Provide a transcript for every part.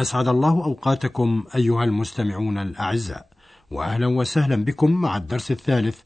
أسعد الله أوقاتكم أيها المستمعون الأعزاء وأهلا وسهلا بكم مع الدرس الثالث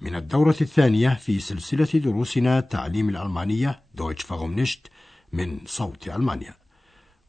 من الدورة الثانية في سلسلة دروسنا تعليم الألمانية دويتش فاغومنشت من صوت ألمانيا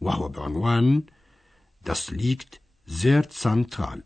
وهو بعنوان Das liegt sehr zentral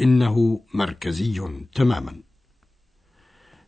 إنه مركزي تماما.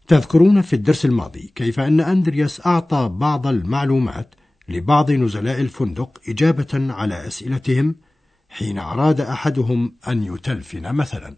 تذكرون في الدرس الماضي كيف أن أندرياس أعطى بعض المعلومات لبعض نزلاء الفندق إجابة على أسئلتهم حين أراد أحدهم أن يتلفن مثلا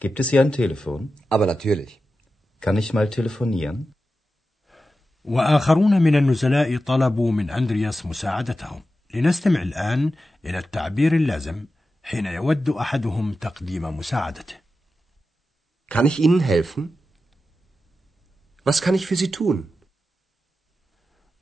Gibt es hier ein Telefon? Aber natürlich. Kann ich mal telefonieren? وآخرون من النزلاء طلبوا من أندرياس مساعدتهم لنستمع الآن إلى التعبير اللازم حين يود أحدهم تقديم مساعدته Kann ich Ihnen helfen? Was kann ich für Sie tun?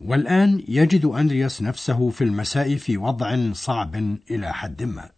والآن يجد أندرياس نفسه في المساء في وضع صعب إلى حد ما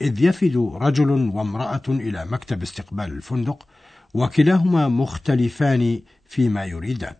إذ يفد رجل وامرأة إلى مكتب استقبال الفندق وكلاهما مختلفان فيما يريدان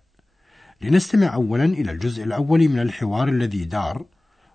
لنستمع أولا إلى الجزء الأول من الحوار الذي دار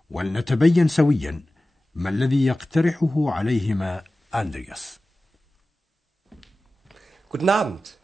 ولنتبين سويا ما الذي يقترحه عليهما أندرياس Guten Abend.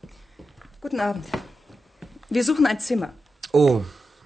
Guten Abend. Wir suchen ein Zimmer. Oh,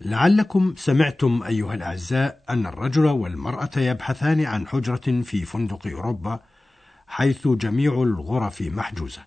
لعلكم سمعتم أيها الأعزاء أن الرجل والمرأة يبحثان عن حجرة في فندق أوروبا حيث جميع الغرف محجوزة.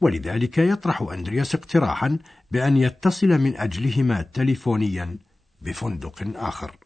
ولذلك يطرح أندرياس اقتراحا بأن يتصل من أجلهما تليفونيا بفندق آخر.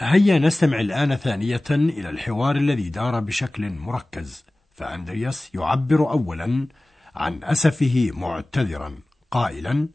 هيا نستمع الآن ثانية إلى الحوار الذي دار بشكل مركز. فأندرياس يعبر أولا عن أسفه معتذرا قائلا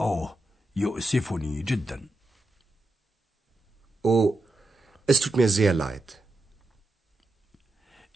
أوه يؤسفني جدا Oh, es tut mir sehr leid.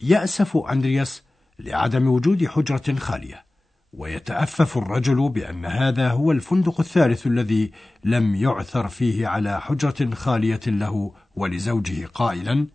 يأسف أندرياس لعدم وجود حجرة خالية ويتأفف الرجل بأن هذا هو الفندق الثالث الذي لم يعثر فيه على حجرة خالية له ولزوجه قائلا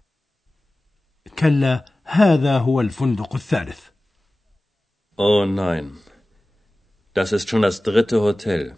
كلا هذا هو الفندق الثالث Oh nein. Das ist schon das dritte Hotel.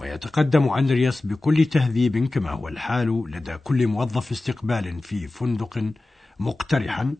ويتقدم أندرياس بكل تهذيب كما هو الحال لدى كل موظف استقبال في فندق مقترحا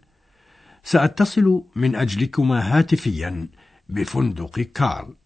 سأتصل من أجلكما هاتفيا بفندق كارل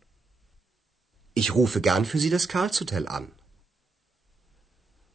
Ich rufe gern für Sie das Karlshotel an.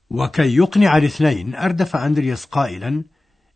وكي يقنع الاثنين أردف أندرياس قائلا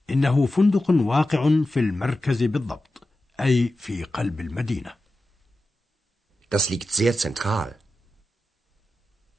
إنه فندق واقع في المركز بالضبط أي في قلب المدينة Das liegt sehr zentral.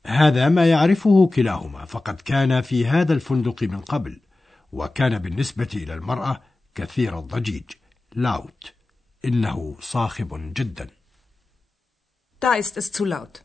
هذا ما يعرفه كلاهما فقد كان في هذا الفندق من قبل وكان بالنسبة إلى المرأة كثير الضجيج لاوت إنه صاخب جدا Da ist es zu laut.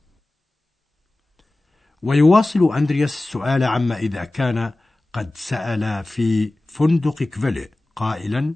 ويواصل أندرياس السؤال عما إذا كان قد سأل في فندق كفيلي قائلا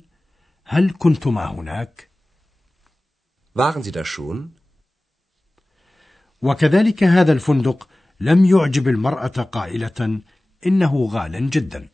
هل كنتما هناك؟ Waren Sie da schon? وكذلك هذا الفندق لم يعجب المرأة قائلة إنه غال جدا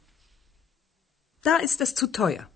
Da ist es zu teuer.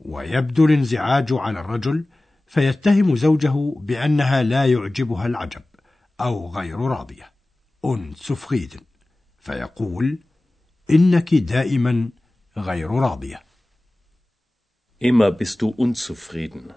ويبدو الانزعاج على الرجل فيتهم زوجه بأنها لا يعجبها العجب أو غير راضية unzufrieden فيقول إنك دائما غير راضية Immer bist du unzufrieden.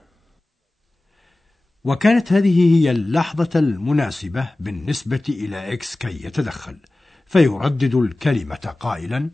وكانت هذه هي اللحظة المناسبة بالنسبة إلى إكس كي يتدخل فيردد الكلمة قائلا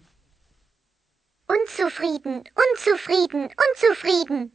Unzufrieden, unzufrieden, unzufrieden.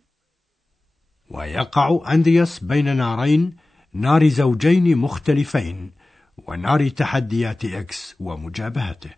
ويقع أندرياس بين نارين نار زوجين مختلفين ونار تحديات إكس ومجابهته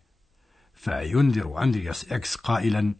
فينذر أندرياس إكس قائلا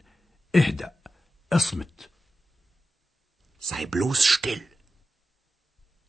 إهدأ اصمت Sei bloß still.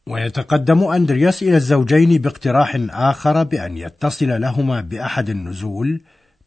ويتقدم أندرياس إلى الزوجين باقتراح آخر بأن يتصل لهما بأحد النزول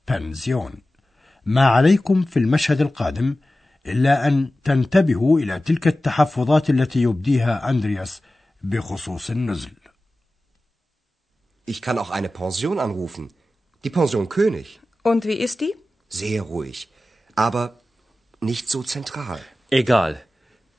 بنزيون ما عليكم في المشهد القادم إلا أن تنتبهوا إلى تلك التحفظات التي يبديها أندرياس بخصوص النزل Ich kann auch eine Pension anrufen. Die Pension König. Und wie ist die? Sehr ruhig. Aber nicht so zentral. Egal.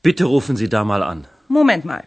Bitte rufen Sie da mal an. Moment mal.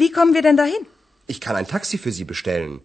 Wie kommen wir denn dahin? Ich kann ein Taxi für Sie bestellen.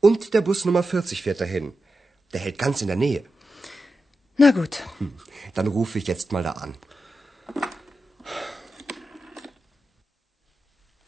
Und der Bus Nummer 40 fährt dahin. Der hält ganz in der Nähe. Na gut. Dann rufe ich jetzt mal da an.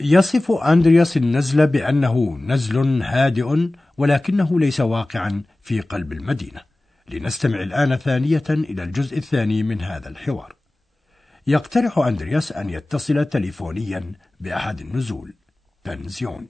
يصف أندرياس النزل بأنه نزل هادئ ولكنه ليس واقعا في قلب المدينة لنستمع الآن ثانية إلى الجزء الثاني من هذا الحوار يقترح أندرياس أن يتصل تليفونيا بأحد النزول بنزيون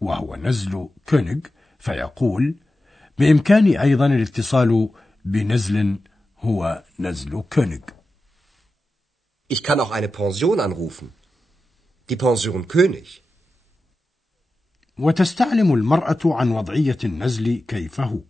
وهو نزل كونيغ فيقول بإمكاني أيضا الاتصال بنزل هو نزل كونيغ Ich kann auch eine Pension anrufen. Die Pension König. وتستعلم المرأة عن وضعية النزل كيف هو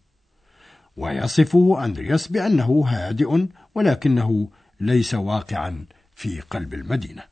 ويصفه أندرياس بأنه هادئ ولكنه ليس واقعا في قلب المدينة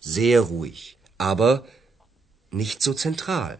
Sehr ruhig. Aber nicht so zentral.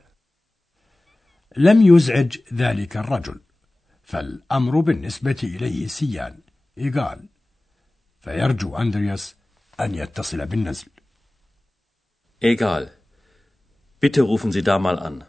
لم يزعج ذلك الرجل فالأمر بالنسبة إليه سيان إيغال فيرجو أندرياس أن يتصل بالنزل Egal. Bitte rufen Sie da mal an.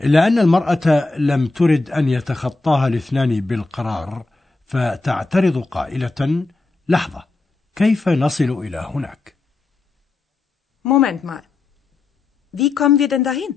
إلا أن المرأة لم ترد أن يتخطاها الاثنان بالقرار فتعترض قائلة لحظة كيف نصل إلى هناك؟ Moment mal. Wie kommen wir denn dahin?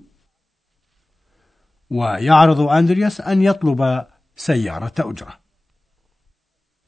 ويعرض أندرياس أن يطلب سيارة أجرة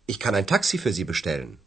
Ich kann ein Taxi für Sie bestellen.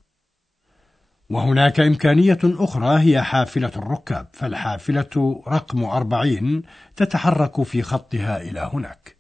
وهناك إمكانية أخرى هي حافلة الركاب فالحافلة رقم أربعين تتحرك في خطها إلى هناك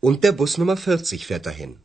Und der Bus Nummer 40 fährt dahin.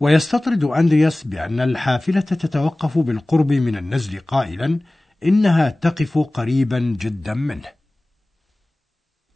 ويستطرد أندرياس بأن الحافلة تتوقف بالقرب من النزل قائلا إنها تقف قريبا جدا منه.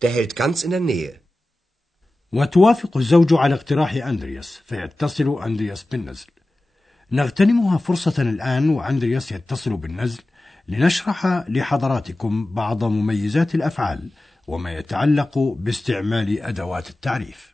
Der hält ganz in der Nähe. وتوافق الزوج على اقتراح أندرياس فيتصل أندرياس بالنزل. نغتنمها فرصة الآن وأندرياس يتصل بالنزل لنشرح لحضراتكم بعض مميزات الأفعال وما يتعلق باستعمال أدوات التعريف.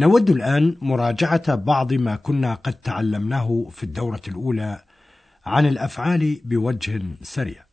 نود الآن مراجعة بعض ما كنا قد تعلمناه في الدورة الأولى عن الأفعال بوجه سريع.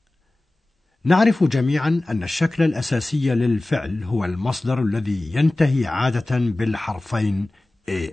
نعرف جميعا أن الشكل الأساسي للفعل هو المصدر الذي ينتهي عادة بالحرفين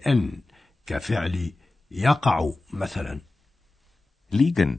an كفعل يقع مثلا. liegen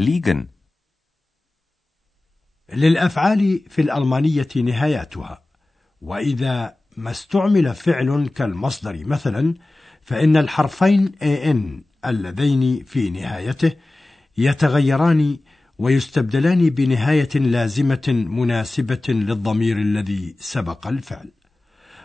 liegen للأفعال في الألمانية نهاياتها، وإذا ما استعمل فعل كالمصدر مثلا، فإن الحرفين an اللذين في نهايته يتغيران ويستبدلان بنهاية لازمة مناسبة للضمير الذي سبق الفعل.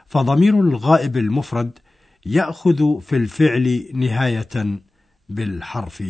فضمير الغائب المفرد يأخذ في الفعل نهاية بالحرف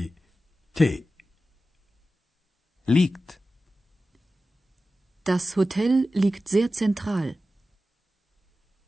ت. liegt Das Hotel liegt sehr zentral.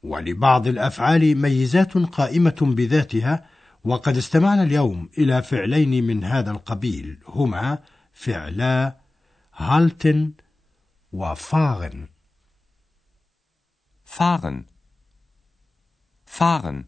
ولبعض الأفعال ميزات قائمة بذاتها وقد استمعنا اليوم إلى فعلين من هذا القبيل هما فعلا هالتن وفاغن. fahren fahren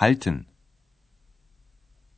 halten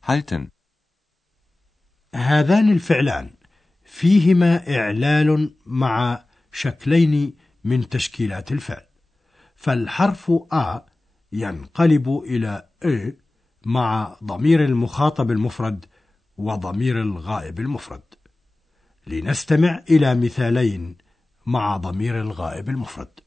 halten هذان الفعلان فيهما إعلال مع شكلين من تشكيلات الفعل. فالحرف آ ينقلب إلى أ مع ضمير المخاطب المفرد وضمير الغائب المفرد. لنستمع إلى مثالين مع ضمير الغائب المفرد.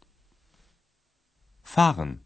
fahren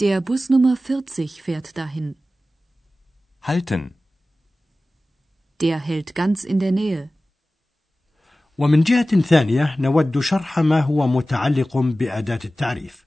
Der Bus Nummer 40 fährt dahin. halten. Der hält ganz in der Nähe. ومن جهة ثانية نود شرح ما هو متعلق بأداة التعريف.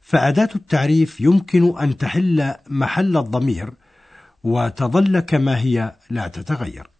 فأداة التعريف يمكن أن تحل محل الضمير وتظل كما هي لا تتغير.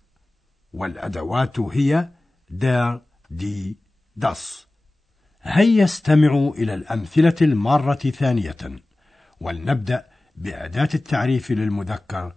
والأدوات هي دار دي داس هيا استمعوا إلى الأمثلة المارة ثانية. ولنبدأ بأداة التعريف للمذكر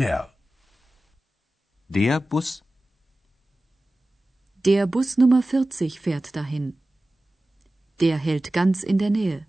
der der Bus Der Bus Nummer 40 fährt dahin. Der hält ganz in der Nähe.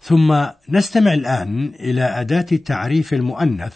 ثم نستمع الآن إلى أداة تعريف المؤنث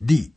die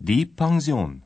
die Pension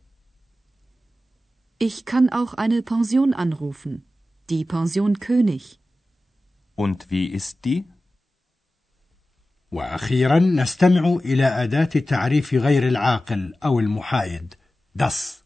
Ich kann auch eine Pension anrufen. Die Pension König. und wie ist die وأخيرا نستمع إلى أداة تعريف غير العاقل أو المحايد das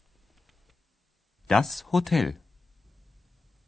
Das Hotel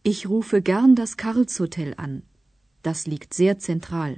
Ich rufe gern das Karlshotel an. Das liegt sehr zentral.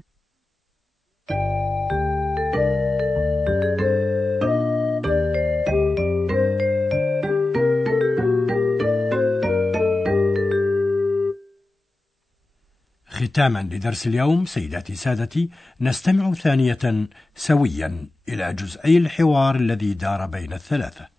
ختاما لدرس اليوم سيداتي سادتي نستمع ثانية سويا إلى جزئي الحوار الذي دار بين الثلاثة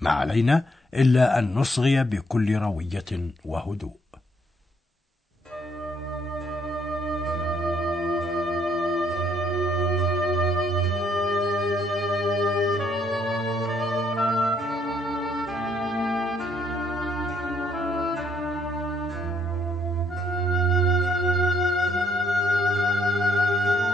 ما علينا إلا أن نصغي بكل روية وهدوء.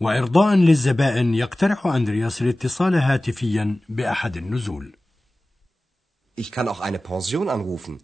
وإرضاء للزبائن يقترح أندرياس الاتصال هاتفيا بأحد النزول Ich kann auch eine Pension anrufen.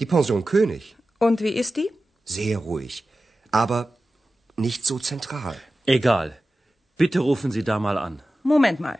Die Pension König. Und wie ist die? Sehr ruhig. Aber nicht so zentral. Egal. Bitte rufen Sie da mal an. Moment mal.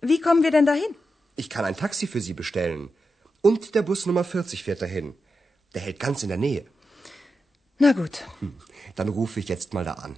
Wie kommen wir denn dahin? Ich kann ein Taxi für Sie bestellen. Und der Bus Nummer 40 fährt dahin. Der hält ganz in der Nähe. Na gut. Dann rufe ich jetzt mal da an.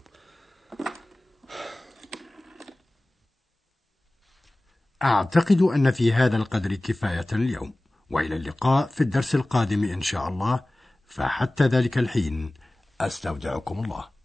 أعتقد أن في هذا القدر كفاية اليوم وإلى اللقاء في الدرس القادم إن شاء الله فحتى ذلك الحين أستودعكم الله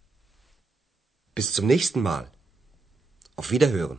Bis zum nächsten Mal. Auf Wiederhören.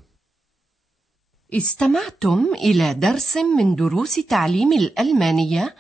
استمعتم إلى درس من دروس تعليم الألمانية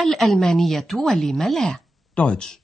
الألمانية ولم لا Deutsch.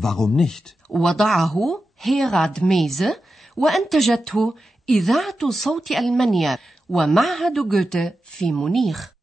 Warum nicht? وضعه هيراد ميزه وأنتجته إذاعة صوت ألمانيا ومعهد جوته في مونيخ.